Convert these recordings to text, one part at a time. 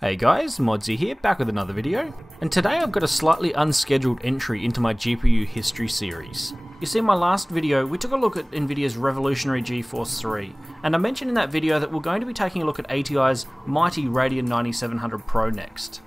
Hey guys, Modsy here, back with another video, and today I've got a slightly unscheduled entry into my GPU history series. You see in my last video, we took a look at Nvidia's revolutionary GeForce 3, and I mentioned in that video that we're going to be taking a look at ATI's mighty Radeon 9700 Pro next.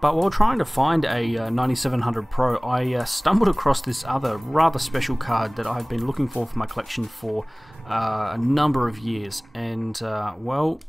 But while trying to find a uh, 9700 Pro, I uh, stumbled across this other rather special card that I've been looking for for my collection for uh, a number of years, and uh, well,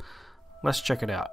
let's check it out.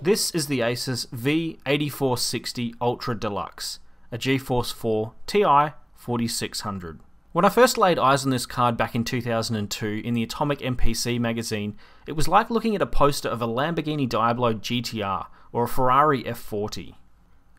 This is the Asus V8460 Ultra Deluxe, a GeForce 4 Ti 4600. When I first laid eyes on this card back in 2002 in the Atomic MPC magazine, it was like looking at a poster of a Lamborghini Diablo GTR or a Ferrari F40.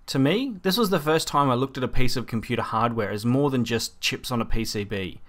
To me, this was the first time I looked at a piece of computer hardware as more than just chips on a PCB.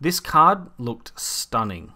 This card looked stunning.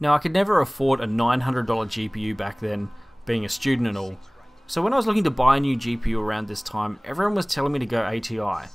Now, I could never afford a $900 GPU back then, being a student and all. So when I was looking to buy a new GPU around this time, everyone was telling me to go ATI,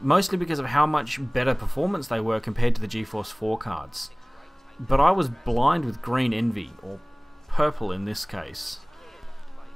mostly because of how much better performance they were compared to the GeForce 4 cards. But I was blind with green envy, or purple in this case.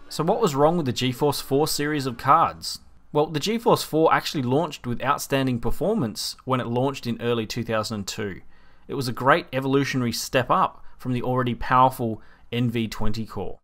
So what was wrong with the GeForce 4 series of cards? Well, the GeForce 4 actually launched with outstanding performance when it launched in early 2002. It was a great evolutionary step up from the already powerful NV20 core.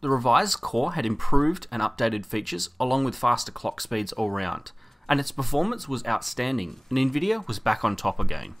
The revised core had improved and updated features along with faster clock speeds all round, and its performance was outstanding, and Nvidia was back on top again.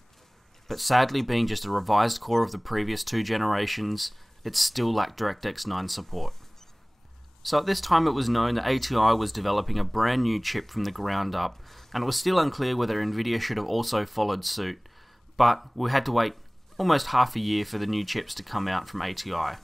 But sadly, being just a revised core of the previous two generations, it still lacked DirectX 9 support. So at this time it was known that ATI was developing a brand new chip from the ground up, and it was still unclear whether Nvidia should have also followed suit, but we had to wait almost half a year for the new chips to come out from ATI.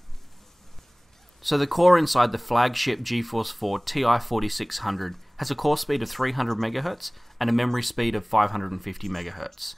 So the core inside the flagship GeForce 4 TI4600 has a core speed of 300 MHz and a memory speed of 550 MHz.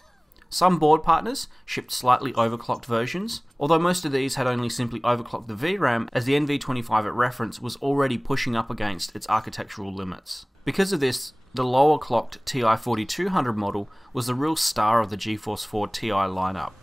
Some board partners shipped slightly overclocked versions, although most of these had only simply overclocked the VRAM as the NV25 at reference was already pushing up against its architectural limits. Because of this, the lower clocked TI4200 model was the real star of the GeForce 4 Ti lineup.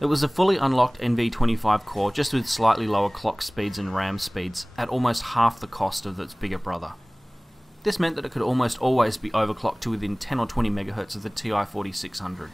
It was a fully unlocked NV25 core just with slightly lower clock speeds and RAM speeds at almost half the cost of its bigger brother. This meant that it could almost always be overclocked to within 10 or 20 MHz of the TI4600.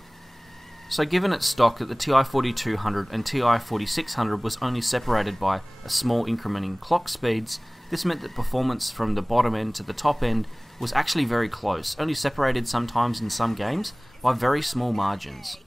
So given its stock that the TI4200 and TI4600 was only separated by a small increment in clock speeds, this meant that performance from the bottom end to the top end was actually very close, only separated sometimes in some games by very small margins.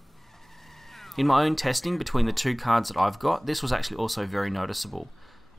In my own testing between the two cards that I've got, this was actually also very noticeable.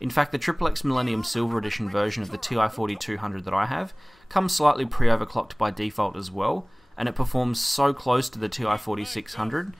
In fact, the Triplex Millennium Silver Edition version of the TI4200 that I have comes slightly pre-overclocked by default as well, and it performs so close to the TI4600.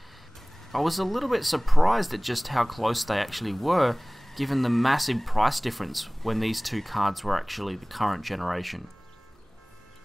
I was a little bit surprised at just how close they actually were, given the massive price difference when these two cards were actually the current generation.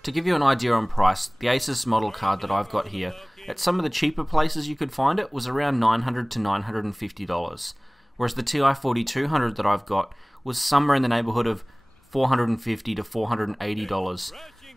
To give you an idea on price, the Asus model card that I've got here, at some of the cheaper places you could find it, was around 900 to $950, whereas the TI 4200 that I've got was somewhere in the neighborhood of 450 to $480.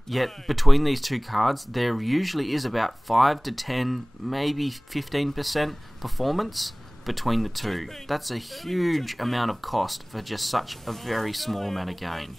Yet between these two cards, there usually is about 5 to 10, maybe 15% performance between the two. That's a huge amount of cost for just such a very small amount of gain.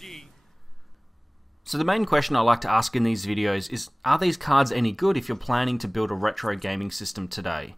So the main question I like to ask in these videos is, are these cards any good if you're planning to build a retro gaming system today?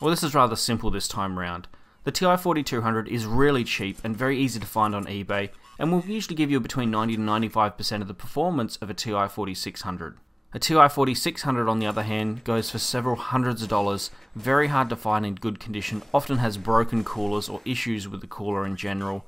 Well this is rather simple this time round. The TI 4200 is really cheap and very easy to find on eBay and will usually give you between 90 to 95% of the performance of a TI 4600. A TI 4600 on the other hand goes for several hundreds of dollars, very hard to find in good condition, often has broken coolers or issues with the cooler in general,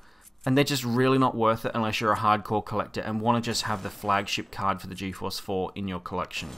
and they're just really not worth it unless you're a hardcore collector and want to just have the flagship card for the GeForce 4 in your collection.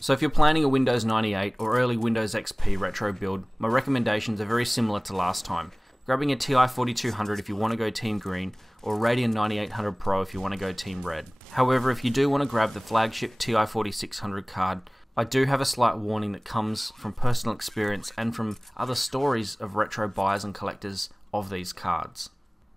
So if you're planning a Windows 98 or early Windows XP retro build, my recommendations are very similar to last time. Grabbing a TI 4200 if you want to go Team Green, or Radeon 9800 Pro if you want to go Team Red. However, if you do want to grab the flagship TI 4600 card, I do have a slight warning that comes from personal experience and from other stories of retro buyers and collectors of these cards.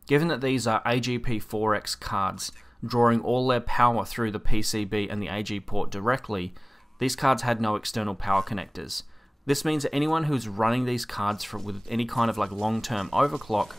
Given that these are AGP4X cards, drawing all their power through the PCB and the AG port directly, these cards had no external power connectors. This means that anyone who's running these cards for, with any kind of like long-term overclock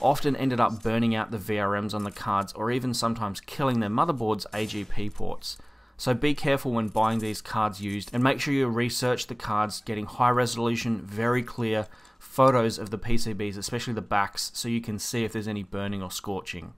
often ended up burning out the VRMs on the cards or even sometimes killing their motherboard's AGP ports. So be careful when buying these cards used and make sure you research the cards getting high resolution, very clear photos of the PCBs, especially the backs, so you can see if there's any burning or scorching.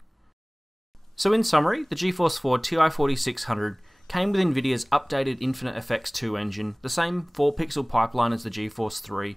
So in summary, the GeForce 4 TI 4600 came with Nvidia's updated Infinite FX 2 engine, the same 4 pixel pipeline as the GeForce 3,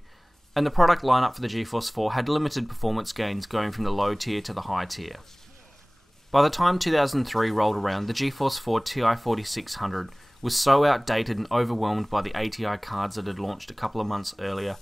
and the product lineup for the GeForce 4 had limited performance gains going from the low tier to the high tier. By the time 2003 rolled around, the GeForce 4 TI 4600 was so outdated and overwhelmed by the ATI cards that had launched a couple of months earlier.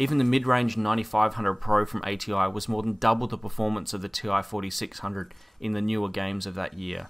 Even the mid-range 9500 Pro from ATI was more than double the performance of the TI 4600 in the newer games of that year.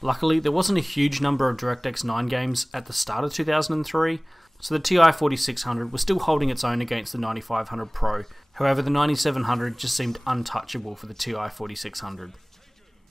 Luckily, there wasn't a huge number of DirectX 9 games at the start of 2003, so the TI 4600 was still holding its own against the 9500 Pro, however the 9700 just seemed untouchable for the TI 4600.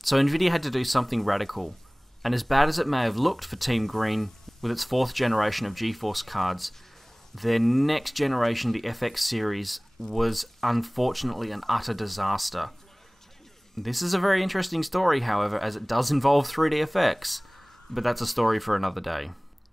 So Nvidia had to do something radical, and as bad as it may have looked for Team Green with its fourth generation of GeForce cards, their next generation, the FX series, was unfortunately an utter disaster. This is a very interesting story, however, as it does involve 3dfx, but that's a story for another day.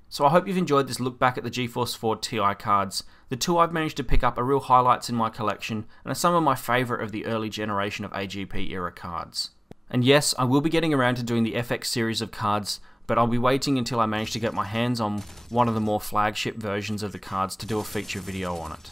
So I hope you've enjoyed this look back at the GeForce 4 Ti cards. The two I've managed to pick up are real highlights in my collection and are some of my favourite of the early generation of AGP era cards. And yes, I will be getting around to doing the FX series of cards, but I'll be waiting until I manage to get my hands on one of the more flagship versions of the cards to do a feature video on it.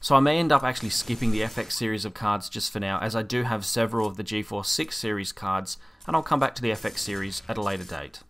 So I may end up actually skipping the FX series of cards just for now, as I do have several of the GeForce 6 series cards, and I'll come back to the FX series at a later date.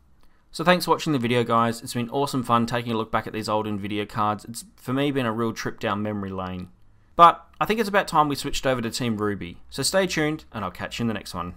So thanks for watching the video guys, it's been awesome fun taking a look back at these old Nvidia cards, it's for me been a real trip down memory lane. But I think it's about time we switched over to Team Ruby, so stay tuned and I'll catch you in the next one.